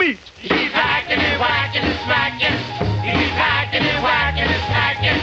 meat. He's hacking and whacking and smacking. He's hacking and whacking and smacking.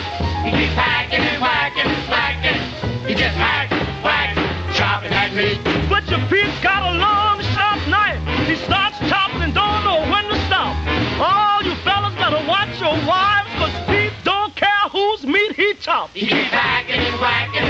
He's hacking and whacking and smacking. He just hack, whack, chopping at me. Butcher Pete's got a long, sharp knife. He starts chopping and don't know when to stop. All you fellas better watch your wives, Pete don't care whose meat he chops. He's hacking and whacking.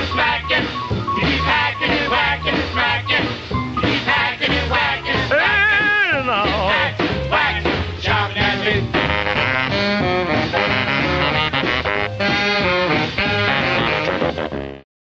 Happy